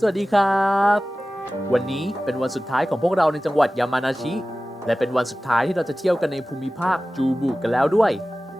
สวัสดีครับ วันนี้เป็นวันสุดท้ายของพวกเราในจังหวัดยามานาชิ และเป็นวันสุดท้ายที่เราจะเที่ยวกันในภูมิภาคจูบุกันแล้วด้วย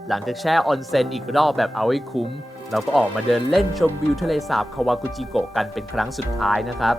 หลังจากแช่ออนเซ็นอีกรอบแบบเอาให้คุ้ม เราก็ออกมาเดินเล่นชมวิวทะเลสาบคาวากุจิโกะกันเป็นครั้งสุดท้ายนะครับ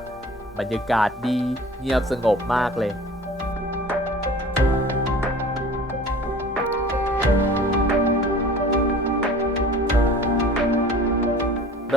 บรรยากาศดีเงียบสงบมากเลย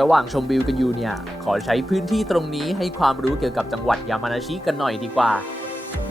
ระหว่างชมวิวกันอยู่เนี่ย ขอใช้พื้นที่ตรงนี้ให้ความรู้เกี่ยวกับจังหวัดยามานาชิกันหน่อยดีกว่า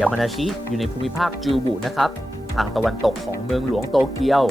ยามานาชิอยู่ในภูมิภาคจูบุนะครับ ทางตะวันตกของเมืองหลวงโตเกียว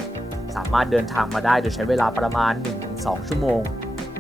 สามารถเดินทางมาได้โดยใช้เวลาประมาณ 1-2 ชั่วโมง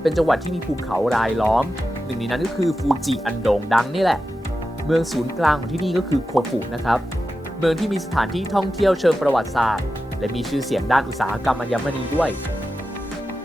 เป็นจังหวัดที่มีภูเขารายล้อม หนึ่งในนั้นก็คือฟูจิอันโด่งดังนี่แหละ เมืองศูนย์กลางของที่นี่ก็คือโคฟุนะครับ เมืองที่มีสถานที่ท่องเที่ยวเชิงประวัติศาสตร์ และมีชื่อเสียงด้านอุตสาหกรรมอัญมณีด้วย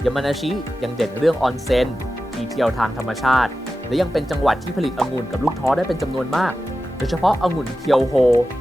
ยามานาชิยังเด่นเรื่องออนเซ็นที่เที่ยวทางธรรมชาติ และยังเป็นจังหวัดที่ผลิตองุ่นกับลูกท้อได้เป็นจำนวนมาก โดยเฉพาะองุ่นเคียวโฮ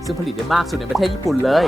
ซึ่งผลิตได้มากสุดในประเทศญี่ปุ่นเลย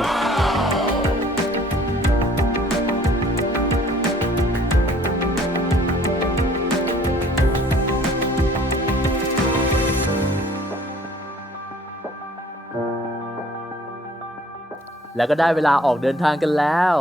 แล้วก็ได้เวลาออกเดินทางกันแล้ว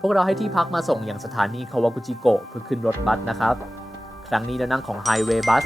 พวกเราให้ที่พักมาส่งอย่างสถานีคาวากุจิโกะเพื่อขึ้นรถบัสนะครับ ครั้งนี้เรานั่งของไฮเวย์บัส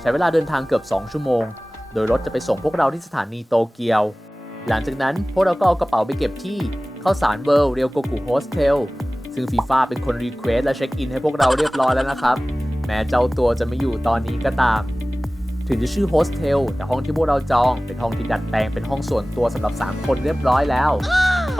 ใช้เวลาเดินทางเกือบ 2 ชั่วโมง โดยรถจะไปส่งพวกเราที่สถานีโตเกียว หลังจากนั้นพวกเราก็เอากระเป๋าไปเก็บที่เข้าสารเวิลด์เรียวโกกุโฮสเทลซึ่งฟีฟ่าเป็นคนรีเควสและเช็คอินให้พวกเราเรียบร้อยแล้วนะครับ แม้เจ้าตัวจะไม่อยู่ตอนนี้ก็ตาม ถึงจะชื่อโฮสเทลแต่ห้องที่พวกเราจองเป็นห้องที่ดัดแปลงเป็นห้องส่วนตัวสำหรับ 3 คนเรียบร้อยแล้ว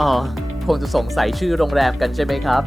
อ๋อ งจะสงสัยชื่อโรงแรมกันใช่ไหมครับ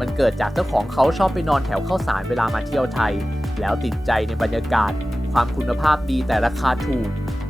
มันเกิดจากเจ้าของเขาชอบไปนอนแถวเข้าสารเวลามาเที่ยวไทย แล้วติดใจในบรรยากาศ ความคุณภาพดีแต่ราคาถูก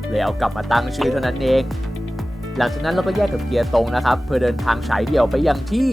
เลยเอากลับมาตั้งชื่อเท่านั้นเอง หลังจากนั้นเราก็แยกกับเกียร์ตรงนะครับ เพื่อเดินทางฉายเดี่ยวไปยังที่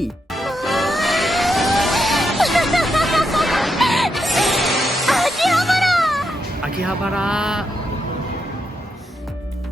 อากิฮาบาระ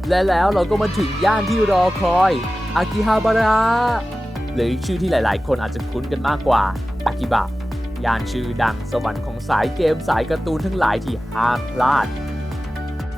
และแล้วเราก็มาถึงย่านที่รอคอยอากิฮาบาระ หรือชื่อที่หลายๆ คนอาจจะคุ้นกันมากกว่าอากิบะย่านชื่อดังสวรรค์ของสายเกมสายการ์ตูนทั้งหลายที่ห้ามพลาด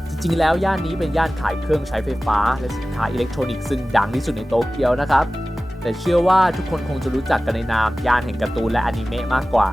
จริงๆ แล้วย่านนี้เป็นย่านขายเครื่องใช้ไฟฟ้า และสินค้าอิเล็กทรอนิกส์ซึ่งดังที่สุดในโตเกียวนะครับ แต่เชื่อว่าทุกคนคงจะรู้จักกันในนามย่านแห่งการ์ตูนและอนิเมะมากกว่า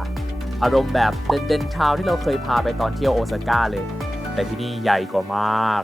อารมณ์แบบเดนเดนทาวที่เราเคยพาไปตอนเที่ยวโอซาก้าเลย แต่ที่นี่ใหญ่กว่ามาก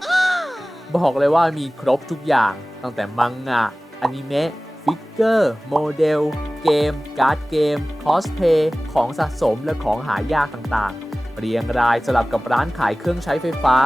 บอกเลยว่ามีครบทุกอย่างตั้งแต่มังงะอนิเมะ ฟิกเกอร์โมเดล เกม การ์ดเกม คอสเพย์ ของสะสมและของหายากต่างๆ เรียงรายสลับกับร้านขายเครื่องใช้ไฟฟ้า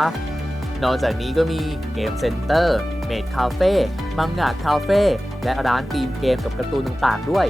นอกจากนี้ก็มีเกมเซ็นเตอร์ เมดคาเฟ่ มังงะคาเฟ่ และร้านธีมเกมกับการ์ตูนต่างๆ ด้วย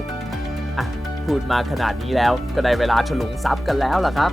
อะ พูดมาขนาดนี้แล้วก็ได้เวลาฉลุงซับกันแล้วล่ะครับ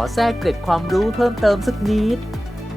อแทรกเกร็ดความรู้เพิ่มเติมสักนิด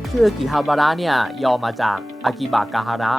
ชื่ออากิฮาบาระเนี่ยย่อมาจากอากิบะกาฮาระ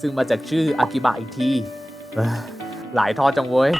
ซึ่งมาจากชื่ออากิบะอีกที หลายทอจังเว้ย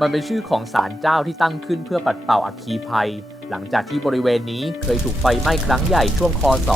มันเป็นชื่อของศาลเจ้าที่ตั้งขึ้นเพื่อปัดเป่าอัคคีภัย หลังจากที่บริเวณนี้เคยถูกไฟไหม้ครั้งใหญ่ช่วงคศ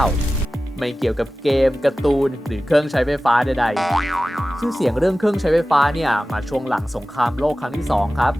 1869 ไม่เกี่ยวกับเกมการ์ตูน หรือเครื่องใช้ไฟฟ้าใดๆ ชื่อเสียงเรื่องเครื่องใช้ไฟฟ้าเนี่ยมาช่วงหลังสงครามโลกครั้งที่ 2 ครับ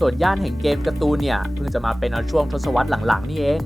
ส่วนย่านแห่งเกมการ์ตูนเนี่ยเพิ่งจะมาเป็นเอาช่วงทศวรรษหลังๆนี่เอง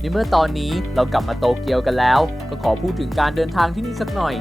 ในเมื่อตอนนี้เรากลับมาโตเกียวกันแล้ว ก็ขอพูดถึงการเดินทางที่นี่สักหน่อย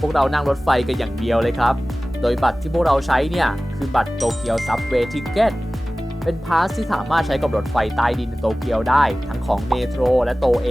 พวกเรานั่งรถไฟกันอย่างเดียวเลยครับ โดยบัตรที่พวกเราใช้เนี่ย คือบัตรโตเกียวซับเวย์ทิเก็ต เป็นพาสที่สามารถใช้กับรถไฟใต้ดินในโตเกียวได้ ทั้งของเมโทรและโตเอ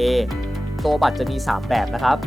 ตัวบัตรจะมี 3 แบบนะครับ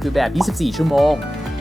คือแบบ 24 ชั่วโมง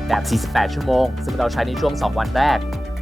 แบบ 48 ชั่วโมง ซึ่งเราใช้ในช่วง 2 วันแรก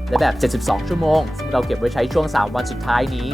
และแบบ 72 ชั่วโมง ซึ่งเราเก็บไว้ใช้ช่วง 3 วันสุดท้ายนี้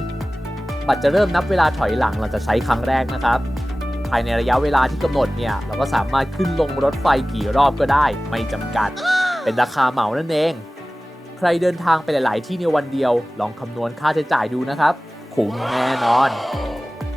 บัตรจะเริ่มนับเวลาถอยหลังหลังจากใช้ครั้งแรกนะครับ ภายในระยะเวลาที่กำหนดเนี่ย เราก็สามารถขึ้นลงรถไฟกี่รอบก็ได้ ไม่จำกัด เป็นราคาเหมานั่นเอง ใครเดินทางไปหลาย ๆ ที่ในวันเดียว ลองคำนวณค่าใช้จ่ายดูนะครับ คุ้มแน่นอน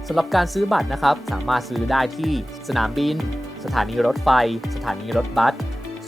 สำหรับการซื้อบัตรนะครับ สามารถซื้อได้ที่สนามบิน สถานีรถไฟ สถานีรถบัส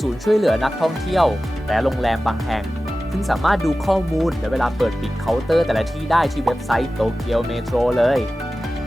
ศูนย์ช่วยเหลือนักท่องเที่ยว และโรงแรมบางแห่ง ซึ่งสามารถดูข้อมูลและเวลาเปิดปิดเคาน์เตอร์แต่ละที่ได้ที่เว็บไซต์โตเกียวเมโทรเลย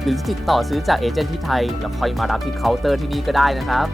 หรือติดต่อซื้อจากเอเจนต์ที่ไทย แล้วค่อยมารับที่เคาน์เตอร์ที่นี่ก็ได้นะครับ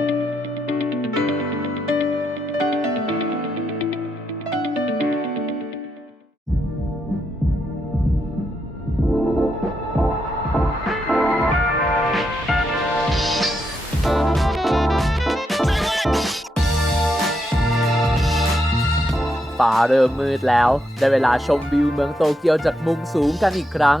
ฟ้าเริ่มมืดแล้ว ได้เวลาชมวิวเมืองโตเกียวจากมุมสูงกันอีกครั้ง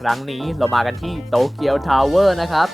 ครั้งนี้เรามากันที่โตเกียวทาวเวอร์นะครับ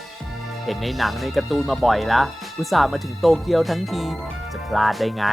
เห็นในหนังในการ์ตูนมาบ่อยละอุตส่าห์มาถึงโตเกียวทั้งที จะพลาดได้ไง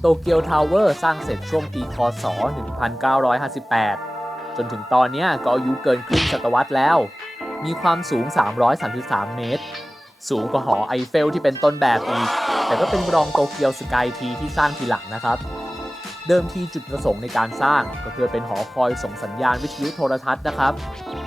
โตเกียวทาวเวอร์สร้างเสร็จช่วงปีคศ 1958 จนถึงตอนนี้ก็อายุเกินครึ่งศตวรรษแล้ว มีความสูง 333 เมตร สูงกว่าหอไอเฟลที่เป็นต้นแบบอีก แต่ก็เป็นรองโตเกียวสกายทีที่สร้างทีหลังนะครับ เดิมทีจุดประสงค์ในการสร้างก็เพื่อเป็นหอคอยส่งสัญญาณวิทยุโทรทัศน์นะครับ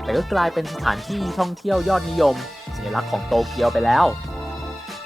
แต่ก็กลายเป็นสถานที่ท่องเที่ยวยอดนิยม สัญลักษณ์ของโตเกียวไปแล้ว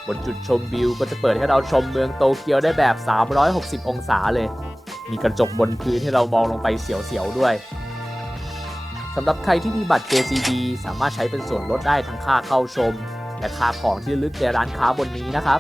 บนจุดชมวิวก็จะเปิดให้เราชมเมืองโตเกียวได้แบบ 360 องศาเลย มีกระจกบนพื้นให้เรามองลงไปเสียวๆด้วยสำหรับใครที่มีบัตร JCB สามารถใช้เป็นส่วนลดได้ทั้งค่าเข้าชม และค่าของที่ลึกในร้านค้าบนนี้นะครับ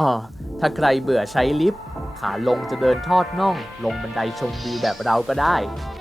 อ๋อถ้าใครเบื่อใช้ลิฟต์ขาลงจะเดินทอดน่อง ลงบันไดชมวิวแบบเราก็ได้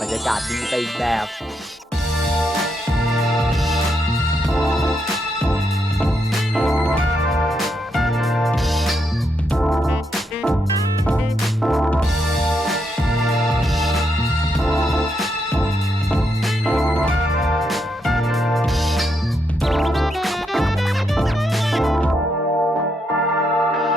บรรยากาศดีไปอีกแบบ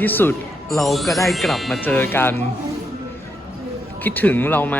ที่สุดเราก็ได้กลับมาเจอกัน คิดถึงเราไหม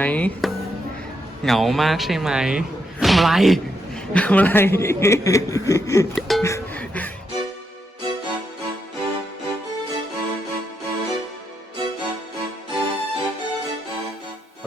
เหงามากใช่ไหมทำอะไรทำอะไร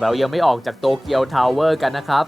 เรายังไม่ออกจากโตเกียวทาวเวอร์กันนะครับ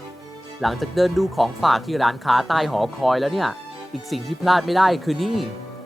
หลังจากเดินดูของฝากที่ร้านค้าใต้หอคอยแล้วเนี่ย อีกสิ่งที่พลาดไม่ได้คือนี่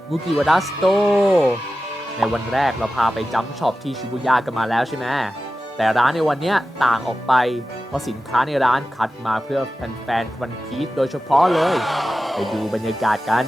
มูกิวาดาสโต ในวันแรกเราพาไปจัมช็อปที่ชิบุย่ากันมาแล้วใช่ไหมแต่ร้านในวันนี้ต่างออกไป เพราะสินค้าในร้านคัดมาเพื่อแฟนๆวันพีชโดยเฉพาะเลย ไปดูบรรยากาศกัน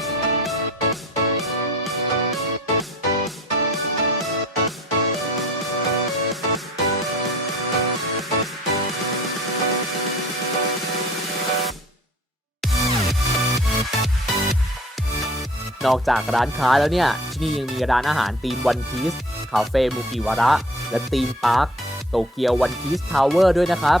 นอกจากร้านค้าแล้วเนี่ย ที่นี่ยังมีร้านอาหารธีมวันพีซคาเฟ่มูกิวาระ และธีมพาร์คโตเกียววันพีซทาวเวอร์ด้วยนะครับ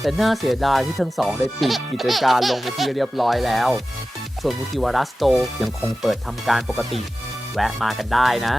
แต่น่าเสียดายที่ทั้งสองได้ปิดกิจการลงไปที่เรียบร้อยแล้ว ส่วนมูกิวาระสโตร์ยังคงเปิดทำการปกติ แวะมากันได้นะ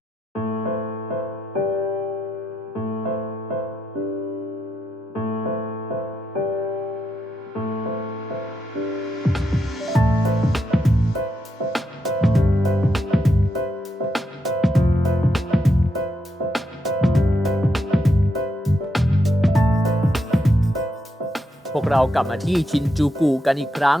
เรากลับมาที่ชินจูกุกันอีกครั้ง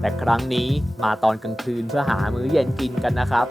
แต่ครั้งนี้มาตอนกลางคืนเพื่อหามื้อเย็นกินกันนะครับ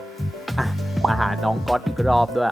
มาหาน้องก๊อตอีกรอบด้วย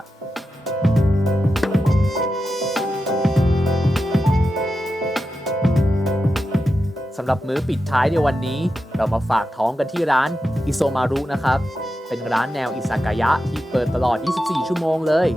สำหรับมื้อปิดท้ายในวันนี้ เรามาฝากท้องกันที่ร้านอิโซมารุนะครับ เป็นร้านแนวอิซากายะที่เปิดตลอด 24 ชั่วโมงเลย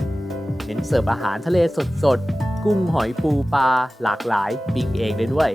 เน้นเสิร์ฟอาหารทะเลสดๆ กุ้งหอยปูปลาหลากหลายปิ้งเองได้ด้วย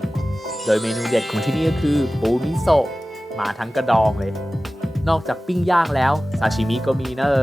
โดยเมนูเด็ดของที่นี่ก็คือปูมิโซะมาทั้งกระดองเลย นอกจากปิ้งย่างแล้วซาชิมิก็มีเนอะ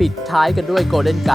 ปิดท้ายกันด้วยโกลเด้นไก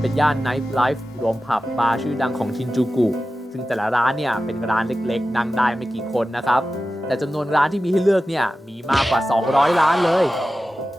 เป็นย่านไนท์ไลฟ์รวมผับบาร์ชื่อดังของชินจูกุ ซึ่งแต่ละร้านเนี่ยเป็นร้านเล็กๆ นั่งได้ไม่กี่คนนะครับ แต่จำนวนร้านที่มีให้เลือกเนี่ยมีมากกว่า 200 ร้านเลย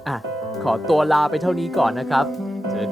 อะ ขอตัวลาไปเท่านี้ก่อนนะครับ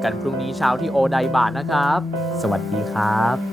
กันพรุ่งนี้เช้าที่โอไดบาร์นะครับ สวัสดีครับ